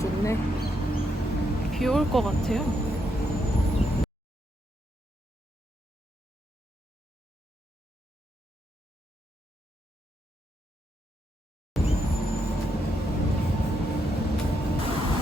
좋네. 비 올 것 같아요.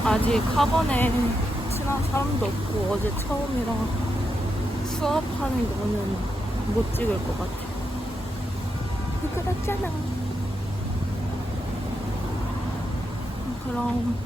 아직 학원에 친한 사람도 없고 어제 처음이라 수업하는 거는 못 찍을 것 같아. 부끄럽잖아. 그럼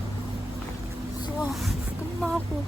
수업 끝나고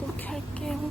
또 켤게요.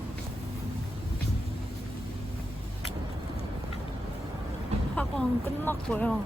학원 끝났고요.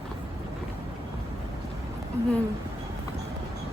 오늘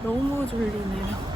너무 졸리네요.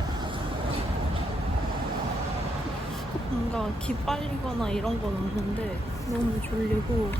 뭔가 기 빨리거나 이런 건 없는데 너무 졸리고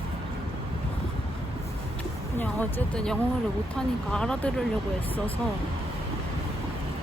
그냥 어쨌든 영어를 못하니까 알아들으려고 애써서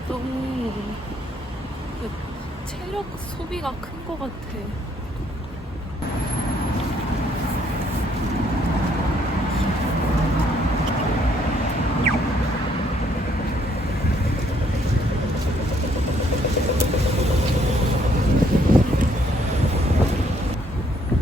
너무 그 체력 소비가 큰 것 같아.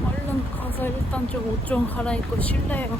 얼른 가서 일단 좀 옷 좀 갈아입고 쉴래요.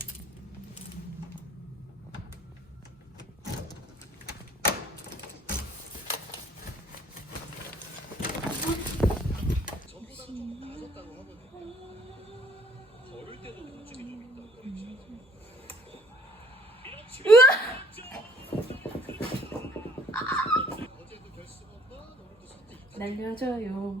날려줘요.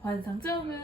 환상점은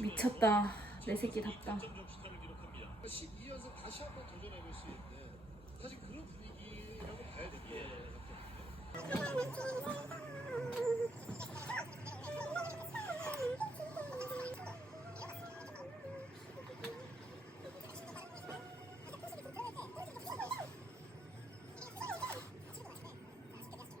미쳤다. 내 새끼답다.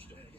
Veterans Day.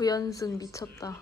구연승 미쳤다.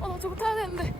어, 나 저거 타야 되는데.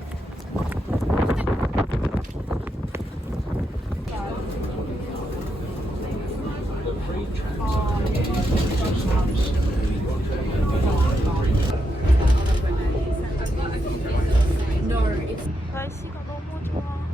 날씨가 너무 좋아.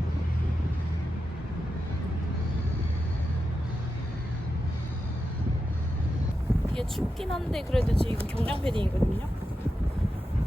춥긴 한데 그래도 지금 경량 패딩이거든요.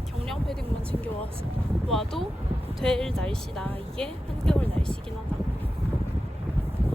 경량 패딩만 챙겨와서 와도 될 날씨다. 이게 한겨울 날씨긴 하다.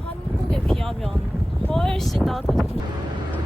한국에 비하면 훨씬 따뜻해.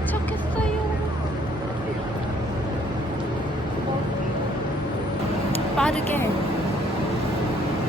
도착했어요. 빠르게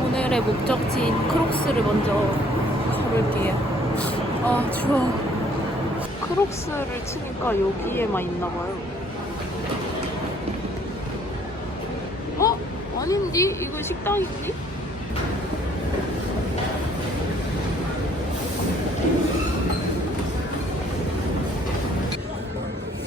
오늘의 목적지인 크록스를 먼저 가볼게요. 아, 추워. 크록스를 치니까 여기에만 있나봐요. 어? 아닌디? 이거 식당인디?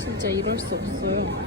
진짜 이럴 수 없어요.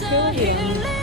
겨울이라니.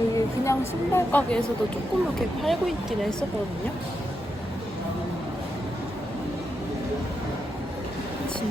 여기 그냥 신발 가게에서도 조금 이렇게 팔고 있긴 했었거든요.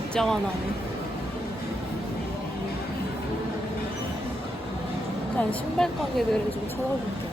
진짜 많아네. 일단 신발 가게들을 좀 찾아볼게요.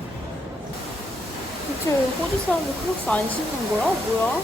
대체 호주 사람들 크록스 안 신는 거야? 뭐야?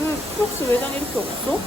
왜 크록스 매장이 이렇게 없어?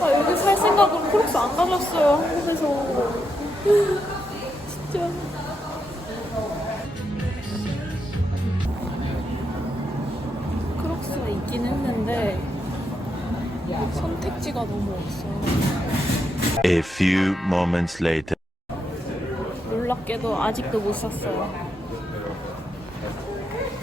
아, 여기 살 생각으로 크록스 안 가졌어요, 한국에서. 진짜. 있긴 했는데, 선택지가 너무 없어요. A few moments later. 놀랍게도 아직도 못 샀어요.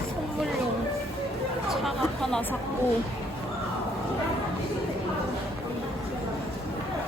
선물용 차갑 하나 샀고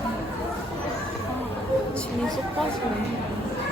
아, 짐이 쏙 빠지네.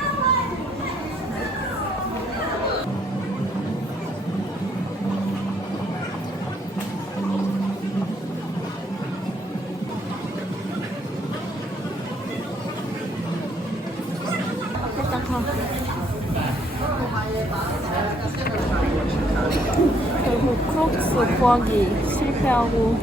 구하기 실패하고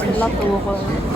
젤라또 먹어요.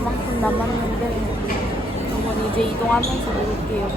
그만큼 남았는데 이건 이제 이동하면서 먹을게요.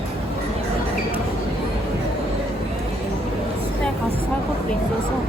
시내 가서 살 것도 있어서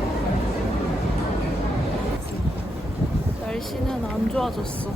날씨는 안 좋아졌어.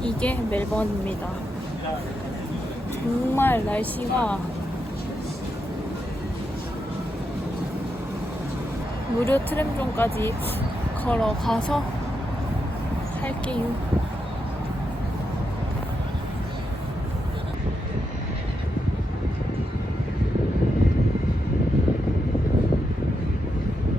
이게 멜번입니다. 정말 날씨가 무료 트램존까지 걸어가서 할게요.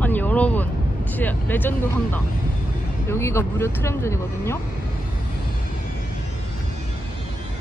아니 여러분 진짜 레전드 한다. 여기가 무료 트램존이거든요.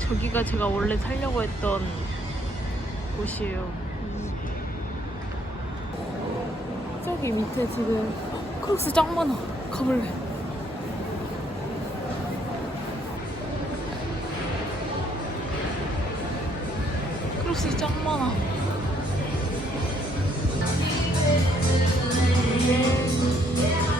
저기가 제가 원래 살려고 했던 곳이에요. 음. 저기 밑에 지금 크록스 짱 많아. 가볼래. 크록스 짱 많아.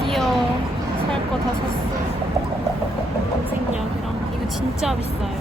드디어 살 거 다 샀어. 인생약이랑 이거 진짜 비싸요.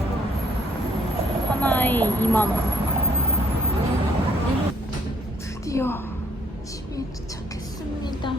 하나에 2만 원. 드디어 집에 도착했습니다.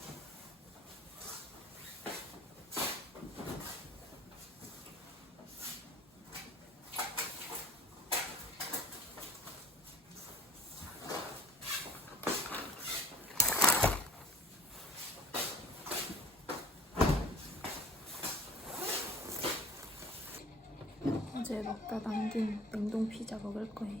어제 먹다 남긴 냉동 피자 먹을 거예요.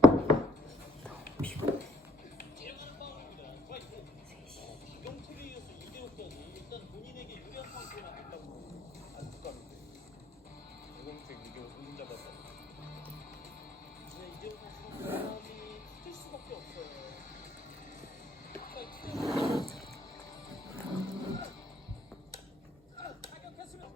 너무 피곤해.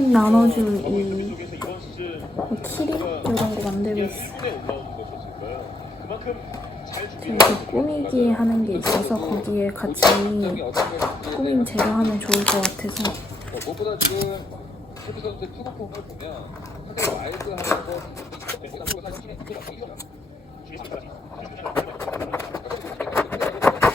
나눠줄 이 뭐 키링 이런 거 만들고 있어. 그래서 꾸미기 하는 게 있어서 거기에 같이 꾸밈 재료 하면 좋을 것 같아서 어, 무엇보다 지금 셰프 선수의 투구 폼을 보면 사실 와일드 하면서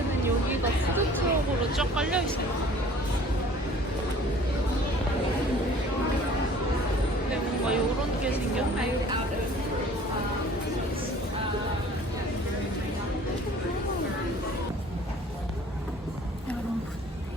그때는 여기가 푸드트럭으로 쫙 깔려있어요. 근데 뭔가 요런 게 생겼네.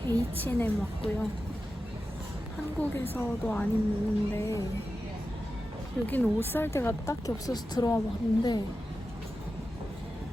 H&M 왔고요. 한국에서도 안 입는데 여기는 옷 살 데가 딱히 없어서 들어와 봤는데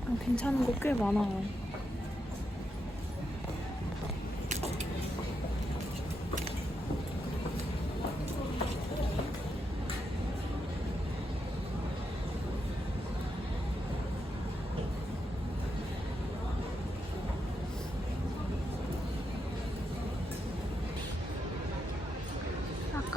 아, 괜찮은 거 꽤 많아요.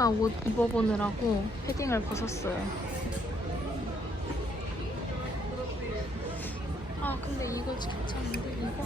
아까 옷 입어보느라고 패딩을 벗었어요. 아 근데 이거 괜찮은데 이거?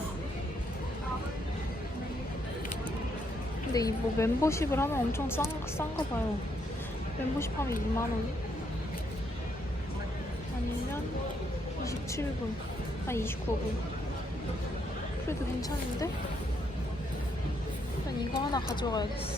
근데 이뭐 멤버십을 하면 엄청 싼, 싼가 봐요. 멤버십 하면 2만 원? 아니면 27불, 아 29불. 그래도 괜찮은데? 일단 이거 하나 가져가야겠어.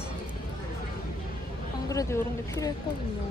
안 그래도 이런 게 필요했거든요.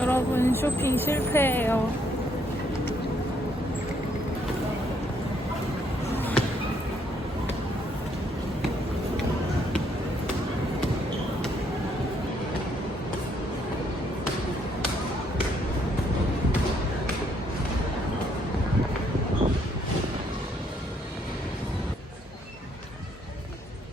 여러분 쇼핑 실패예요.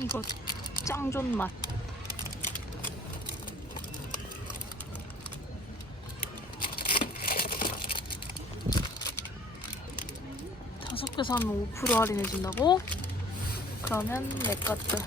이거 짱존 맛 다섯 개 사면 5% 할인해 준다고? 그러면 내 것들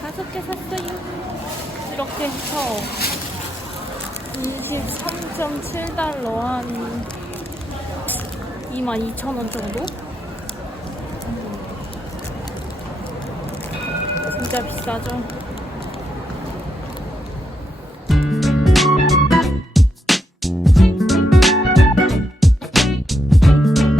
다섯 개 샀어요. 이렇게 해서 23.7달러 한 22,000원 정도? 음. 진짜 비싸죠?